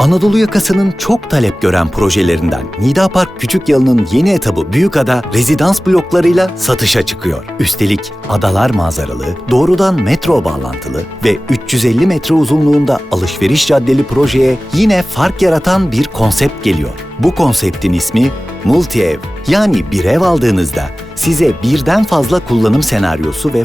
Anadolu yakasının çok talep gören projelerinden Nida Park Küçük Yalı'nın yeni etabı Büyükada rezidans bloklarıyla satışa çıkıyor. Üstelik adalar manzaralı, doğrudan metro bağlantılı ve 350 metre uzunluğunda alışveriş caddeli projeye yine fark yaratan bir konsept geliyor. Bu konseptin ismi Multi Ev. Yani bir ev aldığınızda size birden fazla kullanım senaryosu ve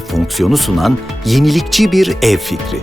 fonksiyonu sunan yenilikçi bir ev fikri.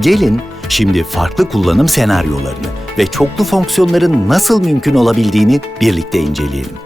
Gelin şimdi farklı kullanım senaryolarını ve çoklu fonksiyonların nasıl mümkün olabildiğini birlikte inceleyelim.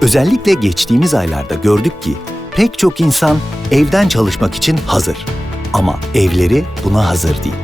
Özellikle geçtiğimiz aylarda gördük ki pek çok insan evden çalışmak için hazır. Ama evleri buna hazır değil.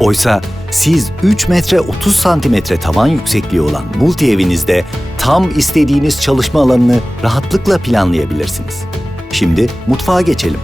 Oysa siz 3 metre 30 santimetre tavan yüksekliği olan multi evinizde tam istediğiniz çalışma alanını rahatlıkla planlayabilirsiniz. Şimdi mutfağa geçelim.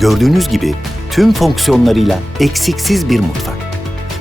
Gördüğünüz gibi tüm fonksiyonlarıyla eksiksiz bir mutfak.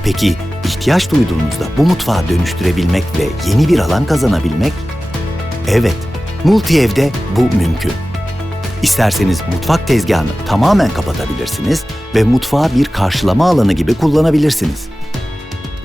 Peki ihtiyaç duyduğunuzda bu mutfağı dönüştürebilmek ve yeni bir alan kazanabilmek? Evet, multi evde bu mümkün. İsterseniz mutfak tezgahını tamamen kapatabilirsiniz ve mutfağı bir karşılama alanı gibi kullanabilirsiniz.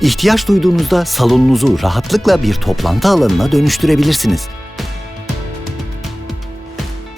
İhtiyaç duyduğunuzda salonunuzu rahatlıkla bir toplantı alanına dönüştürebilirsiniz.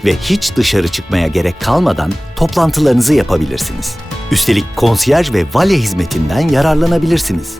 Ve hiç dışarı çıkmaya gerek kalmadan toplantılarınızı yapabilirsiniz. Üstelik konsiyerj ve vale hizmetinden yararlanabilirsiniz.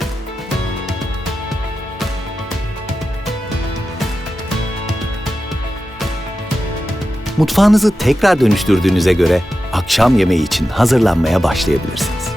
Mutfağınızı tekrar dönüştürdüğünüze göre akşam yemeği için hazırlanmaya başlayabilirsiniz.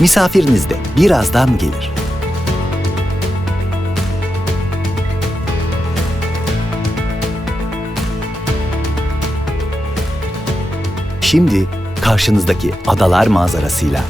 Misafiriniz de birazdan gelir. Şimdi karşınızdaki adalar manzarasıyla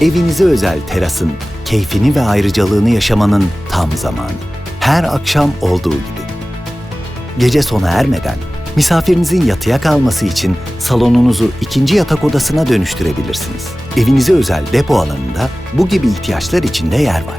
evinize özel terasın keyfini ve ayrıcalığını yaşamanın tam zamanı. Her akşam olduğu gibi. Gece sona ermeden misafirinizin yatıya kalması için salonunuzu ikinci yatak odasına dönüştürebilirsiniz. Evinize özel depo alanında bu gibi ihtiyaçlar için de yer var.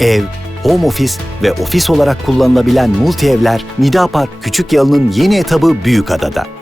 Ev, home office ve ofis olarak kullanılabilen multi evler Nida Park Küçük Yalı'nın yeni etabı Büyükada'da.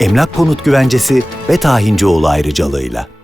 Emlak konut güvencesi ve tahincioğlu ayrıcalığıyla.